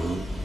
Amen.